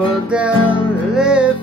up down the left